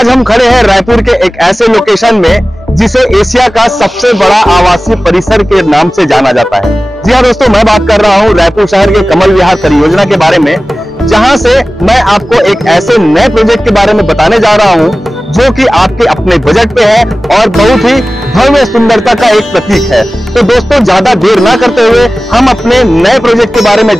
आज हम खड़े हैं रायपुर के एक ऐसे लोकेशन में जिसे एशिया का सबसे बड़ा आवासीय परिसर के नाम से जाना जाता है। जी हाँ दोस्तों, मैं बात कर रहा हूँ रायपुर शहर के कमल विहार परियोजना के बारे में, जहाँ से मैं आपको एक ऐसे नए प्रोजेक्ट के बारे में बताने जा रहा हूँ जो कि आपके अपने बजट पे है और बहुत ही भव्य सुंदरता का एक प्रतीक है। तो दोस्तों, ज़्यादा देर ना करते हुए हम अपने नए प्रोजेक्ट के बारे में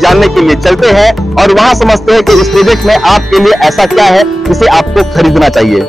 जानने के लिए चलते हैं और वहाँ समझते हैं कि इस प्रोजेक्ट में आपके लिए ऐसा क्या है जिसे आपको खरीदना चाहिए।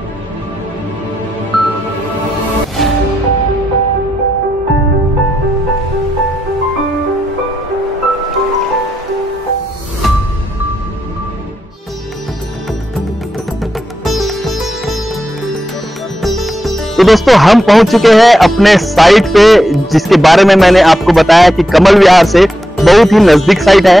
दोस्तों, हम पहुँच चुके हैं अपने साइट पे, जिसके बारे में मैंने आपको बताया कि कमल विहार से बहुत ही नज़दीक साइट है।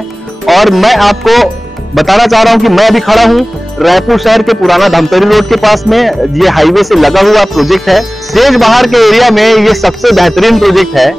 और मैं आपको बताना चाह रहा हूँ कि मैं अभी खड़ा हूँ रायपुर शहर के पुराना धमतरी रोड के पास में। ये हाईवे से लगा हुआ प्रोजेक्ट है। सेज बाहर के एरिया में ये सबसे बेहतरीन प्रोजेक्ट है।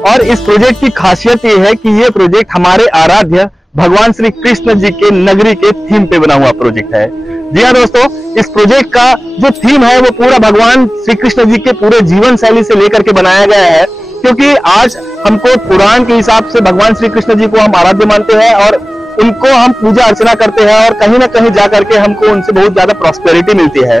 और इस प्रोजेक्ट की खासियत ये है कि ये प्रोजेक्ट हमारे आराध्य भगवान श्री कृष्ण जी के नगरी के थीम पे बना हुआ प्रोजेक्ट है। जी हाँ दोस्तों, इस प्रोजेक्ट का जो थीम है, वो पूरा भगवान श्री कृष्ण जी के पूरे जीवन शैली से लेकर के बनाया गया है। क्योंकि आज हमको पुराण के हिसाब से भगवान श्री कृष्ण जी को हम आराध्य मानते हैं और उनको हम पूजा अर्चना करते हैं और कहीं ना कहीं जा करके हमको उनसे बहुत ज़्यादा प्रॉस्पेरिटी मिलती है।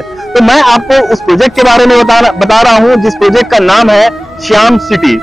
तो मैं आपको उस प्रोजेक्ट के बारे में बता बता रहा हूँ, जिस प्रोजेक्ट का नाम है श्याम सिटी।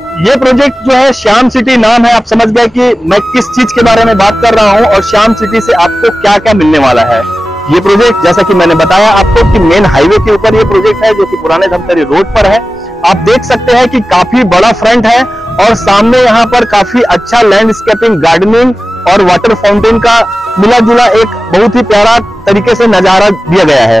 ये प्रोजेक्ट जो है, श्याम सिटी नाम है। आप समझ गए कि मैं किस चीज़ के बारे में बात कर रहा हूँ और श्याम सिटी से आपको क्या क्या मिलने वाला है। ये प्रोजेक्ट जैसा कि मैंने बताया आपको कि मेन हाईवे के ऊपर ये प्रोजेक्ट है, जो कि पुराने धमतरी रोड पर है। आप देख सकते हैं कि काफ़ी बड़ा फ्रंट है और सामने यहाँ पर काफ़ी अच्छा लैंडस्केपिंग गार्डनिंग और वाटर फाउंटेन का मिला जुला एक बहुत ही प्यारा तरीके से नज़ारा दिया गया है।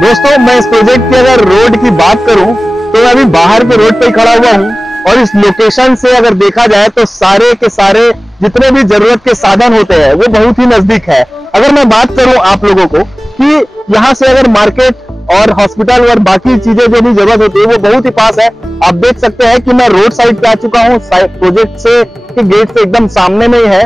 दोस्तों, मैं इस प्रोजेक्ट की अगर रोड की बात करूँ तो मैं अभी बाहर के रोड पे ही खड़ा हुआ हूँ। और इस लोकेशन से अगर देखा जाए तो सारे के सारे जितने भी ज़रूरत के साधन होते हैं, वो बहुत ही नज़दीक है। अगर मैं बात करूँ आप लोगों को कि यहाँ से अगर मार्केट और हॉस्पिटल और बाकी चीज़ें जो भी ज़रूरत होती है, वो बहुत ही पास है। आप देख सकते हैं कि मैं रोड साइड पे आ चुका हूँ प्रोजेक्ट से के गेट से एकदम सामने में ही है।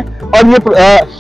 और ये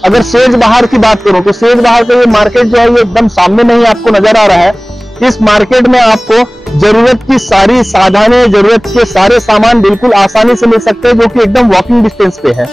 अगर सेज बाहर की बात करूँ तो सेज बाहर का ये मार्केट जो है, ये एकदम सामने में ही आपको नज़र आ रहा है। इस मार्केट में आपको ज़रूरत की सारी साधने, ज़रूरत के सारे सामान बिल्कुल आसानी से मिल सकते हैं, जो कि एकदम वॉकिंग डिस्टेंस पे है।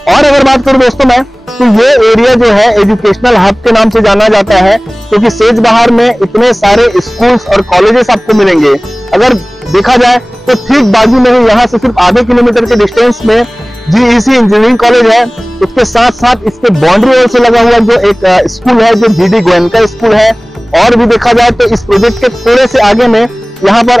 और अगर बात करूँ दोस्तों मैं तो ये एरिया जो है एजुकेशनल हब के नाम से जाना जाता है, क्योंकि तो सेज बाहर में इतने सारे स्कूल्स और कॉलेजेस आपको मिलेंगे। अगर देखा जाए तो ठीक बाजू में ही यहाँ से सिर्फ़ आधे किलोमीटर के डिस्टेंस में जीईसी इंजीनियरिंग कॉलेज है। उसके साथ साथ इसके बाउंड्री ओर से लगा हुआ जो एक स्कूल है, जो जीडी गोयनका स्कूल है। और भी देखा जाए तो इस प्रोजेक्ट के थोड़े से आगे में यहाँ पर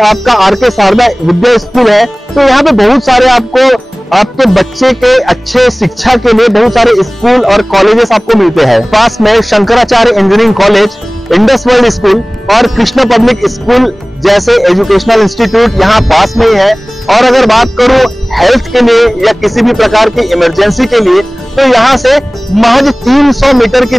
आपका आर के शारदा विद्या स्कूल है। तो यहाँ पे बहुत सारे आपको, आपके बच्चे के अच्छे शिक्षा के लिए बहुत सारे स्कूल और कॉलेजेस आपको मिलते हैं। पास में Shankaracharya engineering college, Indus world school और कृष्णा पब्लिक स्कूल जैसे एजुकेशनल इंस्टीट्यूट यहाँ पास में ही है। और अगर बात करूँ हेल्थ के लिए या किसी भी प्रकार की इमरजेंसी के लिए तो यहाँ से महज 300 मीटर की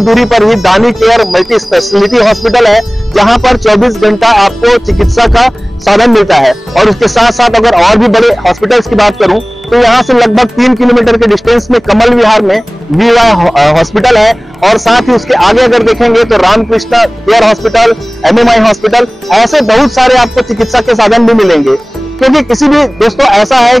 दूरी पर ही दानी केयर मल्टी स्पेशलिटी हॉस्पिटल है, जहाँ पर 24 घंटा आपको चिकित्सा का साधन मिलता है। और उसके साथ साथ अगर और भी बड़े हॉस्पिटल्स की बात करूँ तो यहाँ से लगभग तीन किलोमीटर के डिस्टेंस में कमल विहार में वीवाई हॉस्पिटल है। और साथ ही उसके आगे अगर देखेंगे तो Ramakrishna care hospital, MMI hospital, ऐसे बहुत सारे आपको चिकित्सा के साधन भी मिलेंगे। क्योंकि किसी भी, दोस्तों, ऐसा है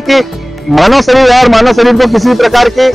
कि मानव शरीर है और मानव शरीर को किसी प्रकार की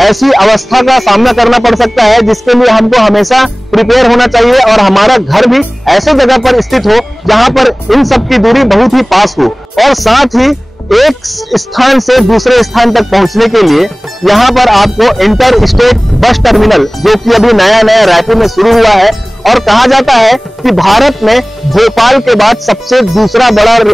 ऐसी अवस्था का सामना करना पड़ सकता है, जिसके लिए हमको हमेशा प्रिपेयर होना चाहिए और हमारा घर भी ऐसे जगह पर स्थित हो, जहाँ पर इन सब की दूरी बहुत ही पास हो। और साथ ही एक स्थान से दूसरे स्थान तक पहुँचने के लिए यहाँ पर आपको इंटर स्टेट बस टर्मिनल जो कि अभी नया नया रायपुर में शुरू हुआ है, और कहा जाता है कि भारत में भोपाल के बाद सबसे दूसरा बड़ा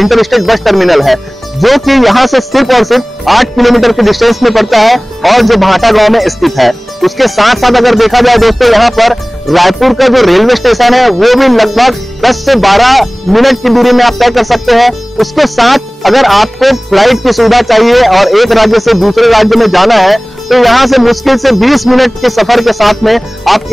इंटर स्टेट बस टर्मिनल है। जो कि यहाँ से सिर्फ़ और सिर्फ़ आठ किलोमीटर के डिस्टेंस में पड़ता है और जो भाटा गाँव में स्थित है। उसके साथ साथ अगर देखा जाए दोस्तों, यहाँ पर रायपुर का जो रेलवे स्टेशन है, वो भी लगभग 10 से 12 मिनट की दूरी में आप तय कर सकते हैं। उसके साथ अगर आपको फ़्लाइट की सुविधा चाहिए और एक राज्य से दूसरे राज्य में जाना है तो यहाँ से मुश्किल से 20 मिनट के सफ़र के साथ में आप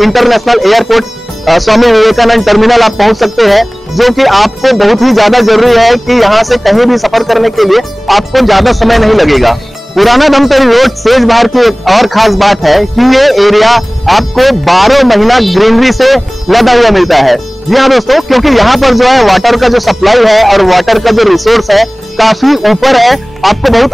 international airport Swami Vivekananda terminal आप पहुँच सकते हैं, जो कि आपको बहुत ही ज़्यादा ज़रूरी है कि यहाँ से कहीं भी सफ़र करने के लिए आपको ज़्यादा समय नहीं लगेगा। पुराना धमतरी रोड सेज बाहर की एक और खास बात है कि ये एरिया आपको 12 महीना ग्रीनरी से लदा हुआ मिलता है। जी हाँ दोस्तों, क्योंकि यहाँ पर जो है वाटर का जो सप्लाई है और वाटर का जो रिसोर्स है काफ़ी ऊपर है। आपको बहुत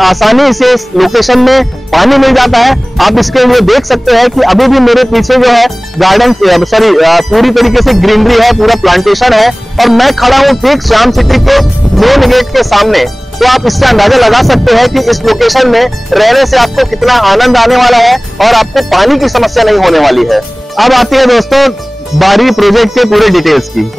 आसानी से इस लोकेशन में पानी मिल जाता है। आप इसके लिए देख सकते हैं कि अभी भी मेरे पीछे जो है गार्डन सॉरी पूरी तरीके से ग्रीनरी है, पूरा प्लांटेशन है। और मैं खड़ा हूँ ठीक श्याम सिटी के मेन गेट के सामने। तो आप इससे अंदाज़ा लगा सकते हैं कि इस लोकेशन में रहने से आपको कितना आनंद आने वाला है और आपको पानी की समस्या नहीं होने वाली है। अब आती है दोस्तों बारी प्रोजेक्ट के पूरे डिटेल्स की।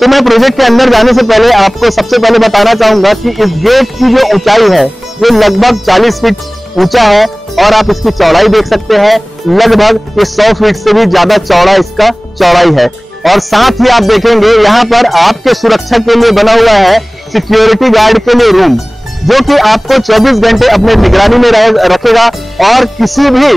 तो मैं प्रोजेक्ट के अंदर जाने से पहले आपको सबसे पहले बताना चाहूँगा कि इस गेट की जो ऊंचाई है, ये लगभग 40 फीट ऊँचा है और आप इसकी चौड़ाई देख सकते हैं। लगभग ये 100 फीट से भी ज़्यादा चौड़ा इसका चौड़ाई है। और साथ ही आप देखेंगे, यहाँ पर आपके सुरक्षा के लिए बना हुआ है सिक्योरिटी गार्ड के लिए रूम जो कि आपको 24 घंटे अपने निगरानी में रखेगा और किसी भी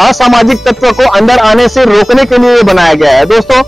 असामाजिक तत्व को अंदर आने से रोकने के लिए बनाया गया है। दोस्तों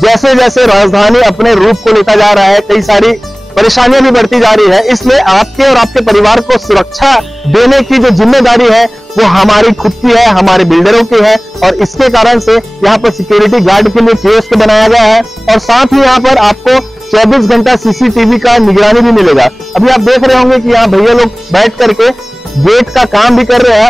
जैसे जैसे राजधानी अपने रूप को लेता जा रहा है, कई सारी परेशानियाँ भी बढ़ती जा रही है। इसलिए आपके और आपके परिवार को सुरक्षा देने की जो ज़िम्मेदारी है, वो हमारी खुद की है, हमारे बिल्डरों की है। और इसके कारण से यहाँ पर सिक्योरिटी गार्ड के लिए कियोस्क बनाया गया है। और साथ ही यहाँ पर आपको 24 घंटा सीसीटीवी का निगरानी भी मिलेगा। अभी आप देख रहे होंगे कि यहाँ भैया लोग बैठ करके गेट का काम भी कर रहे हैं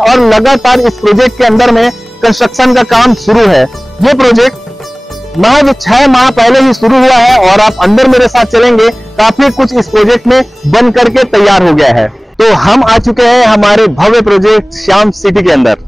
और लगातार इस प्रोजेक्ट के अंदर में कंस्ट्रक्शन का काम शुरू है। ये प्रोजेक्ट महज छह माह पहले ही शुरू हुआ है और आप अंदर मेरे साथ चलेंगे। काफ़ी कुछ इस प्रोजेक्ट में बन करके तैयार हो गया है। तो हम आ चुके हैं हमारे भव्य प्रोजेक्ट श्याम सिटी के अंदर।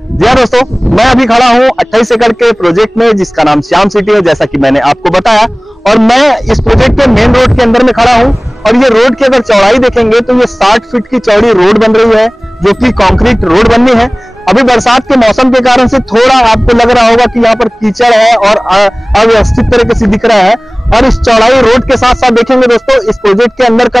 जी हाँ दोस्तों, मैं अभी खड़ा हूँ 28 एकड़ के प्रोजेक्ट में, जिसका नाम श्याम सिटी है, जैसा कि मैंने आपको बताया। और मैं इस प्रोजेक्ट के मेन रोड के अंदर में खड़ा हूँ। और ये रोड की अगर चौड़ाई देखेंगे तो ये 60 फीट की चौड़ी रोड बन रही है, जो कि कंक्रीट रोड बननी है। अभी बरसात के मौसम के कारण से थोड़ा आपको लग रहा होगा कि यहाँ पर कीचड़ है और अव्यवस्थित तरीके से दिख रहा है। और इस चौड़ाई रोड के साथ साथ देखेंगे दोस्तों, इस प्रोजेक्ट के अंदर का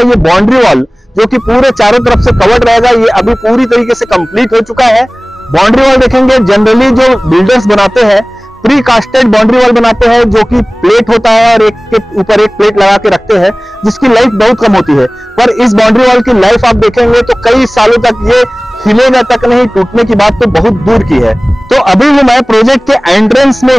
ये बाउंड्री वॉल जो कि पूरे चारों तरफ़ से कवर्ड रहेगा, ये अभी पूरी तरीके से कंप्लीट हो चुका है। बाउंड्री वॉल देखेंगे। जनरली जो बिल्डर्स बनाते हैं प्री कास्टेड बाउंड्री वॉल बनाते हैं, जो कि प्लेट होता है और एक के ऊपर एक प्लेट लगा के रखते हैं, जिसकी लाइफ बहुत कम होती है। पर इस बाउंड्री वॉल की लाइफ आप देखेंगे तो कई सालों तक ये हिलेगा तक नहीं, टूटने की बात तो बहुत दूर की है। तो अभी भी मैं प्रोजेक्ट के एंट्रेंस में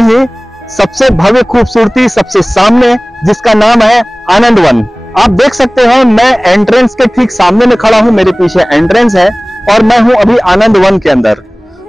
ही सबसे भव्य खूबसूरती, सबसे सामने, जिसका नाम है आनंद वन आप देख सकते हैं, मैं एंट्रेंस के ठीक सामने में खड़ा हूँ, मेरे पीछे एंट्रेंस है, और मैं हूँ अभी आनंद वन के अंदर।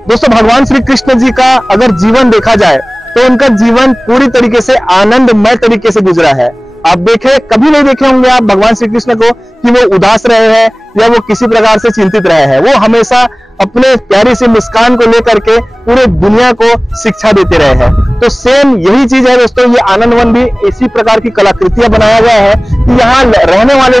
दोस्तों, भगवान श्री कृष्ण जी का अगर जीवन देखा जाए तो उनका जीवन पूरी तरीके से आनंदमय तरीके से गुजरा है। आप देखे, कभी नहीं देखे होंगे आप भगवान श्री कृष्ण को कि वो उदास रहे हैं या वो किसी प्रकार से चिंतित रहे हैं। वो हमेशा अपने प्यारी सी मुस्कान को लेकर के पूरे दुनिया को शिक्षा देते रहे हैं। तो सेम यही चीज़ है दोस्तों, ये आनंद वन भी इसी प्रकार की कलाकृतियाँ बनाया गया है कि यहाँ रहने वाले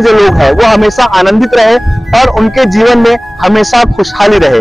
जो लोग हैं, वो हमेशा आनंदित रहे और उनके जीवन में हमेशा खुशहाली रहे।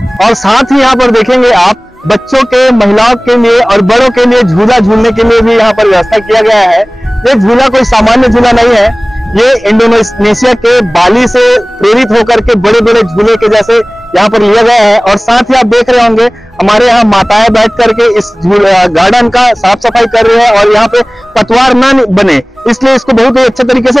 और साथ ही यहाँ पर देखेंगे आप, बच्चों के, महिलाओं के लिए और बड़ों के लिए झूला झूलने के लिए भी यहाँ पर व्यवस्था किया गया है। ये झूला कोई सामान्य झूला नहीं है। ये इंडोनेशिया के बाली से प्रेरित होकर के बड़े बड़े झूले के जैसे यहाँ पर लिया गया है। और साथ ही आप देख रहे होंगे, हमारे यहाँ माताएँ बैठ करके इस गार्डन का साफ़ सफ़ाई कर रहे हैं और यहाँ पे पतवार ना बने, इसलिए इसको बहुत ही अच्छे तरीके से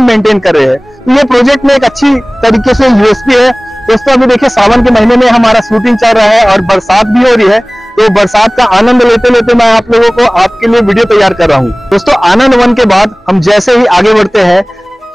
मेंटेन कर रहे हैं। तो ये प्रोजेक्ट में एक अच्छी तरीके से यूएसपी है। दोस्तों, अभी देखिए, सावन के महीने में हमारा शूटिंग चल रहा है और बरसात भी हो रही है तो बरसात का आनंद लेते लेते मैं आप लोगों को आपके लिए वीडियो तैयार कर रहा हूँ। दोस्तों, आनंद वन के बाद हम जैसे ही आगे बढ़ते हैं,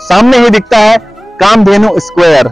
सामने ही दिखता है कामधेनु स्क्वायर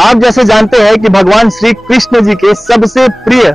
आप जैसे जानते हैं कि भगवान श्री कृष्ण जी के सबसे प्रिय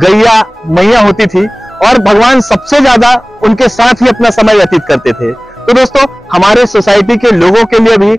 गैया मैया होती थी और भगवान सबसे ज़्यादा उनके साथ ही अपना समय व्यतीत करते थे। तो दोस्तों, हमारे सोसाइटी के लोगों के लिए भी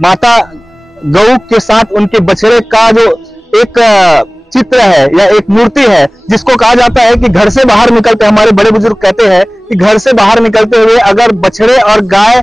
माता गौ के साथ उनके बछड़े का जो एक चित्र है या एक मूर्ति है, जिसको कहा जाता है कि घर से बाहर निकलते, हमारे बड़े बुज़ुर्ग कहते हैं कि घर से बाहर निकलते हुए अगर बछड़े और गाय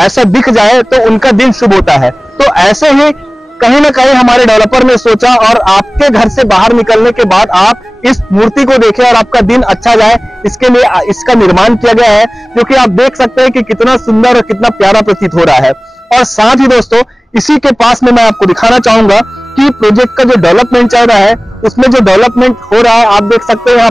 ऐसा दिख जाए तो उनका दिन शुभ होता है। तो ऐसे ही कहीं ना कहीं हमारे डेवलपर ने सोचा और आपके घर से बाहर निकलने के बाद आप इस मूर्ति को देखें और आपका दिन अच्छा जाए। इसके लिए इसका निर्माण किया गया है जो कि आप देख सकते हैं कि कितना सुंदर और कितना प्यारा प्रतीत हो रहा है। और साथ ही दोस्तों इसी के पास में मैं आपको दिखाना चाहूँगा कि प्रोजेक्ट का जो डेवलपमेंट चल रहा है, उसमें जो डेवलपमेंट हो रहा है, आप देख सकते हैं यहाँ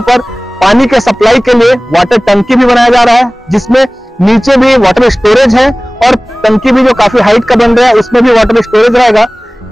पर पानी के सप्लाई के लिए वाटर टंकी भी बनाया जा रहा है, जिसमें नीचे भी वाटर स्टोरेज है और टंकी भी जो काफ़ी हाइट का बन रहा है, उसमें भी वाटर स्टोरेज रहेगा।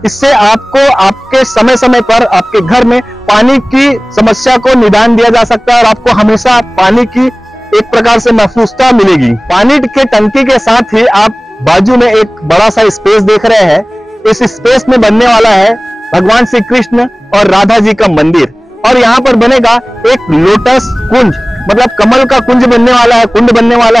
इससे आपको आपके समय समय पर आपके घर में पानी की समस्या को निदान दिया जा सकता है और आपको हमेशा पानी की एक प्रकार से महफूजता मिलेगी। पानी के टंकी के साथ ही आप बाजू में एक बड़ा सा स्पेस देख रहे हैं। इस स्पेस में बनने वाला है भगवान श्री कृष्ण और राधा जी का मंदिर। और यहाँ पर बनेगा एक लोटस कुंज। मतलब कमल का कुंज बनने वाला है, कुंड बनने वाला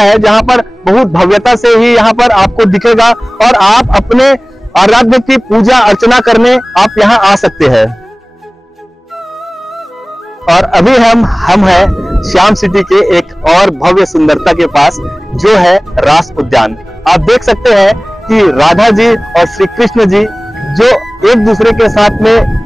है, जहाँ पर बहुत भव्यता से ही यहाँ पर आपको दिखेगा। और आप अपने आराध्य की पूजा अर्चना करने आप यहाँ आ सकते हैं। और अभी हम हम है श्याम सिटी के एक और भव्य सुंदरता के पास, जो है रास उद्यान। आप देख सकते हैं कि राधा जी और श्री कृष्ण जी, जो एक दूसरे के साथ में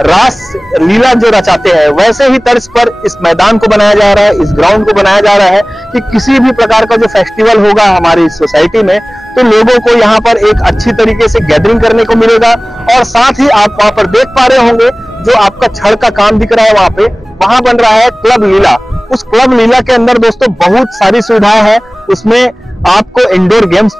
रास लीला जो रचाते हैं, वैसे ही तर्ज पर इस मैदान को बनाया जा रहा है, इस ग्राउंड को बनाया जा रहा है कि किसी भी प्रकार का जो फेस्टिवल होगा हमारी सोसाइटी में तो लोगों को यहाँ पर एक अच्छी तरीके से गैदरिंग करने को मिलेगा। और साथ ही आप वहाँ पर देख पा रहे होंगे जो आपका छड़ का काम दिख रहा है वहाँ पे, वहाँ बन रहा है क्लब लीला। उस क्लब लीला के अंदर दोस्तों बहुत सारी सुविधाएँ हैं। उसमें आपको इंडोर गेम्स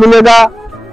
मिलेगा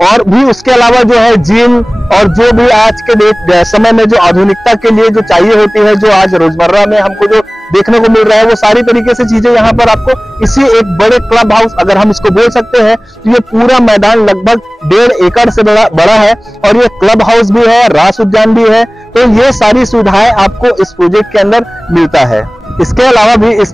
और भी उसके अलावा जो है जिम और जो भी आज के डेट समय में जो आधुनिकता के लिए जो चाहिए होती है, जो आज रोज़मर्रा में हमको जो देखने को मिल रहा है, वो सारी तरीके से चीज़ें यहाँ पर आपको इसी एक बड़े क्लब हाउस अगर हम इसको बोल सकते हैं तो ये पूरा मैदान लगभग डेढ़ एकड़ से बड़ा बड़ा है और ये क्लब हाउस भी है, रास उद्यान भी है तो ये सारी सुविधाएँ आपको इस प्रोजेक्ट के अंदर मिलता है। इसके अलावा भी इस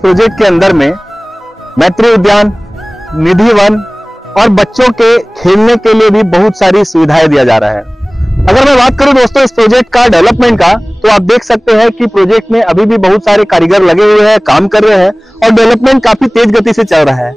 प्रोजेक्ट के अंदर में मैत्री उद्यान, निधि वन और बच्चों के खेलने के लिए भी बहुत सारी सुविधाएँ दिया जा रहा है। अगर मैं बात करूँ दोस्तों इस प्रोजेक्ट का डेवलपमेंट का तो आप देख सकते हैं कि प्रोजेक्ट में अभी भी बहुत सारे कारीगर लगे हुए हैं, काम कर रहे हैं और डेवलपमेंट काफ़ी तेज गति से चल रहा है।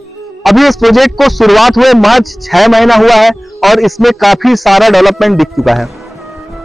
अभी इस प्रोजेक्ट को शुरुआत हुए मार्च छह महीना हुआ है और इसमें काफ़ी सारा डेवलपमेंट दिख चुका है।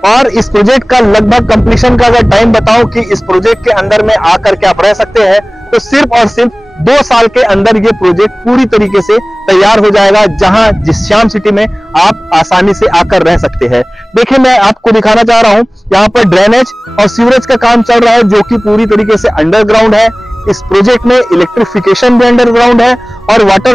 और इस प्रोजेक्ट का लगभग कंप्लीशन का अगर टाइम बताऊँ कि इस प्रोजेक्ट के अंदर में आकर के आप रह सकते हैं तो सिर्फ़ और सिर्फ़ दो साल के अंदर ये प्रोजेक्ट पूरी तरीके से तैयार हो जाएगा, जहाँ जिस श्याम सिटी में आप आसानी से आकर रह सकते हैं। देखिए, मैं आपको दिखाना चाह रहा हूँ, यहाँ पर ड्रेनेज और सीवरेज का काम चल रहा है, जो कि पूरी तरीके से अंडरग्राउंड है। इस प्रोजेक्ट में इलेक्ट्रिफिकेशन भी अंडरग्राउंड है और वाटर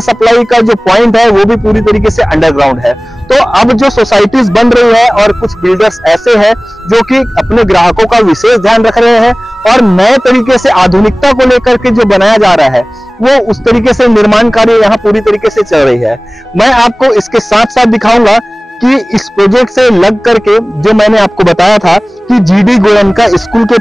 सप्लाई का जो पॉइंट है, वो भी पूरी तरीके से अंडरग्राउंड है। तो अब जो सोसाइटीज बन रही है और कुछ बिल्डर्स ऐसे हैं जो कि अपने ग्राहकों का विशेष ध्यान रख रहे हैं और नए तरीके से आधुनिकता को लेकर के जो बनाया जा रहा है, वो उस तरीके से निर्माण कार्य यहाँ पूरी तरीके से चल रही है। मैं आपको इसके साथ साथ दिखाऊँगा कि इस प्रोजेक्ट से लग करके जो मैंने आपको बताया था कि जीडी गोयनका स्कूल के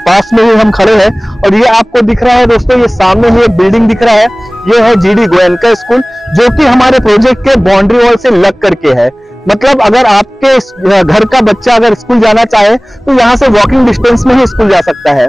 पास में ही हम खड़े हैं और ये आपको दिख रहा है दोस्तों, ये सामने ही एक बिल्डिंग दिख रहा है। ये है जीडी गोयनका स्कूल जो कि हमारे प्रोजेक्ट के बाउंड्री वॉल से लग करके है। मतलब अगर आपके घर का बच्चा अगर स्कूल जाना चाहे तो यहाँ से वॉकिंग डिस्टेंस में ही स्कूल जा सकता है।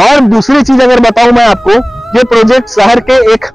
और दूसरी चीज़ अगर बताऊँ मैं आपको, ये प्रोजेक्ट शहर के एक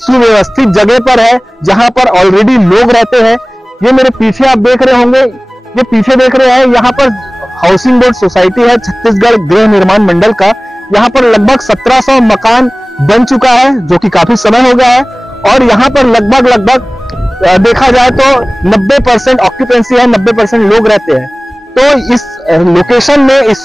सुव्यवस्थित जगह पर है, जहाँ पर ऑलरेडी लोग रहते हैं। ये मेरे पीछे आप देख रहे होंगे, ये पीछे देख रहे हैं, यहाँ पर हाउसिंग बोर्ड सोसाइटी है, छत्तीसगढ़ गृह निर्माण मंडल का। यहाँ पर लगभग 1700 मकान बन चुका है, जो कि काफ़ी समय हो गया है। और यहाँ पर लगभग लगभग देखा जाए तो 90 परसेंट ऑक्यूपेंसी है 90 परसेंट लोग रहते हैं। तो इस लोकेशन में, इस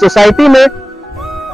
सोसाइटी में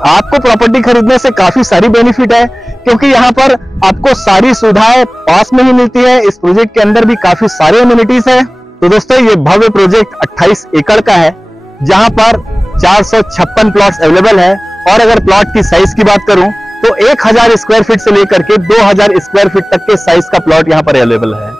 आपको प्रॉपर्टी खरीदने से काफ़ी सारी बेनिफिट है, क्योंकि यहाँ पर आपको सारी सुविधाएँ पास में ही मिलती है। इस प्रोजेक्ट के अंदर भी काफ़ी सारे इम्यूनिटीज है। तो दोस्तों, ये भव्य प्रोजेक्ट 28 एकड़ का है, जहाँ पर चार प्लॉट्स अवेलेबल है। और अगर प्लॉट की साइज़ की बात करूँ तो 1000 स्क्वायर फीट से लेकर के 2000 स्क्वायर फीट तक के साइज़ का प्लॉट यहाँ पर अवेलेबल है।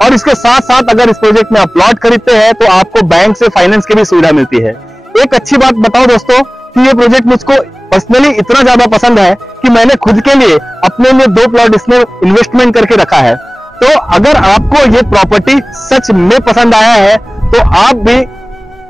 और इसके साथ साथ अगर इस प्रोजेक्ट में आप प्लॉट खरीदते हैं तो आपको बैंक से फाइनेंस की भी सुविधा मिलती है। एक अच्छी बात बताओ दोस्तों कि ये प्रोजेक्ट मुझको पर्सनली इतना ज़्यादा पसंद है कि मैंने खुद के लिए अपने लिए दो प्लॉट इसमें इन्वेस्टमेंट करके रखा है। तो अगर आपको ये प्रॉपर्टी सच में पसंद आया है तो आप भी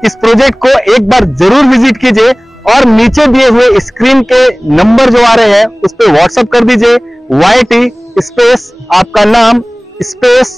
इस प्रोजेक्ट को एक बार ज़रूर विज़िट कीजिए और नीचे दिए हुए स्क्रीन के नंबर जो आ रहे हैं, उस पर व्हाट्सअप कर दीजिए। वाई टी स्पेस आपका नाम स्पेस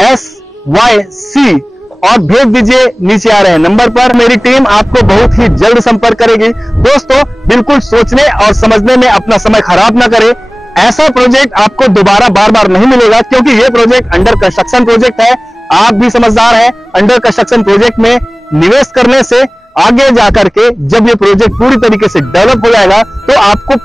एस वाई सी और भेज दीजिए, नीचे आ रहे नंबर पर। मेरी टीम आपको बहुत ही जल्द संपर्क करेगी। दोस्तों, बिल्कुल सोचने और समझने में अपना समय खराब ना करें। ऐसा प्रोजेक्ट आपको दोबारा बार बार नहीं मिलेगा, क्योंकि ये प्रोजेक्ट अंडर कंस्ट्रक्शन प्रोजेक्ट है। आप भी समझदार हैं, अंडर कंस्ट्रक्शन प्रोजेक्ट में निवेश करने से आगे जाकर के जब ये प्रोजेक्ट पूरी तरीके से डेवलप हो जाएगा तो आपको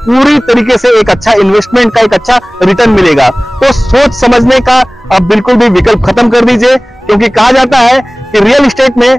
पूरी तरीके से एक अच्छा इन्वेस्टमेंट का एक अच्छा रिटर्न मिलेगा। तो सोच समझने का आप बिल्कुल भी विकल्प खत्म कर दीजिए, क्योंकि कहा जाता है कि रियल एस्टेट में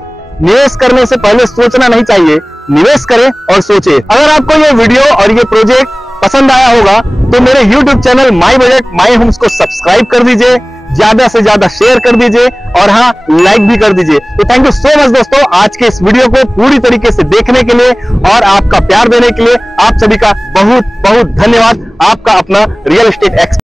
निवेश करने से पहले सोचना नहीं चाहिए। निवेश करें और सोचे। अगर आपको ये वीडियो और ये प्रोजेक्ट पसंद आया होगा तो मेरे YouTube channel my budget my homes को सब्सक्राइब कर दीजिए। ज़्यादा से ज़्यादा शेयर कर दीजिए और हाँ लाइक भी कर दीजिए। तो थैंक यू सो मच दोस्तों आज के इस वीडियो को पूरी तरीके से देखने के लिए और आपका प्यार देने के लिए आप सभी का बहुत बहुत धन्यवाद। आपका अपना रियल एस्टेट एक्सपर्ट